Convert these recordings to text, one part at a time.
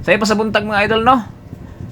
Sa pa sa buntag mga idol no.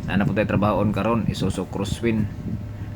Na po tayo trabahoon karon isuso crosswind.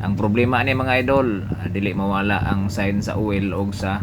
Ang problema ni mga idol, ah, dili mawala ang sign sa oil o sa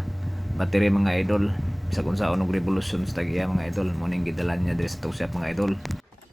battery mga idol. Bisa kung sa unog revolution sa tagiya mga idol. Mo ning gidalan niya diri sa mga idol.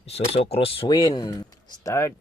Isuso crosswind. Start.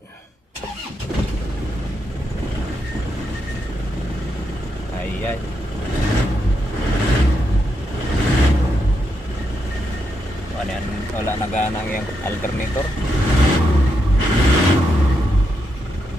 Ay ay. Ano yan? Wala na ganang yung alternator.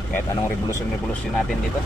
Kahit anong revolution-revolution natin dito.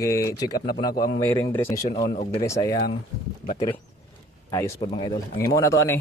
Gi-check up na po na ako ang wiring dress mission on og dire sa iyang battery. Ayos po mga idol. Ang imo na to ani.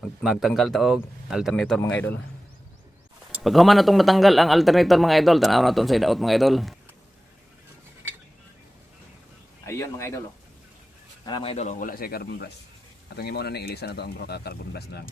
Mag magtanggal ta og alternator mga idol. Pag human na tong natanggal ang alternator mga idol, tanaw na tong side out mga idol. Ayun mga idol oh. Ano mga idol, oh, wala siya carbon brush. Atong imo na ni ilisa na to ang bro carbon brush lang.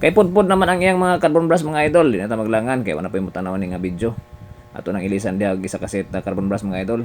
Kay pudpud naman ang iyang mga carbon brush mga idol, di na ta maglangan kay wala pa yung tanaw ni nga video. Ato nang ilisan dia og isa ka set na carbon brush mga idol.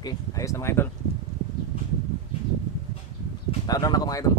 Okay, ayos na mga idol. Taon lang na ako mga idol.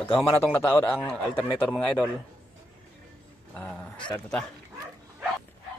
Pagka human na tong nataod ang alternator mga idol, Ah, start na ta.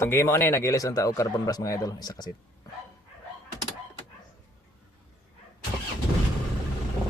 Game mo ni nagilis ang tao carbon brush mga idol, isa kasit.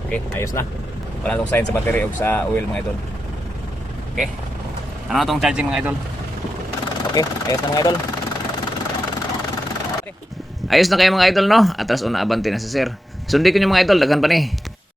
Okay, ayos na. Wala tong sign sa battery o sa oil mga idol. Okay. Ano tong charging mga idol? Okay, ayos na mga idol. Ayos na kayo mga idol no? Atras una abante na si sir. Sundi ko nyo mga idol, dagan pa ni.